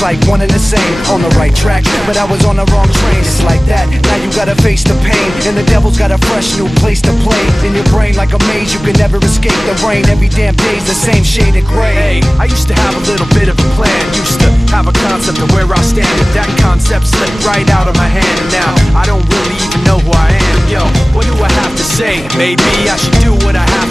like one and the same. On the right track, but I was on the wrong train. It's like that. Now you gotta face the pain, and the devil's got a fresh new place to play. In your brain like a maze, you can never escape the rain. Every damn day's the same shade of gray. Hey, I used to have a little bit of a plan. Used to have a concept of where I stand, but that concept slipped right out of my hand. And now I don't really even know who I am. Yo, what do I have to say? Maybe I should do what I have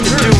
to do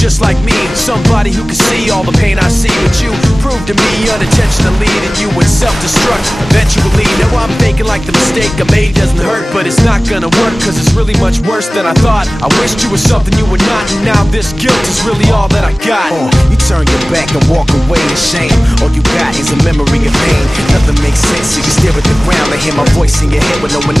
just like me Somebody who can see all the pain I see But you proved to me unintentionally That you would self-destruct eventually Now I'm faking like the mistake I made doesn't hurt But it's not gonna work Cause it's really much worse than I thought I wished you were something you were not And now this guilt is really all that I got Uh, you turn your back and walk away in shame. All you got is a memory of pain. Nothing makes sense, so you stare at the ground and hear my voice in your head when no one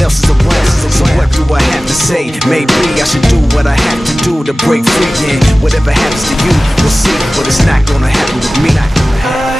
else is around. So what do I have to say? Maybe I should do what I have to to break free. And whatever happens to you, we'll see. But it's not gonna happen with me.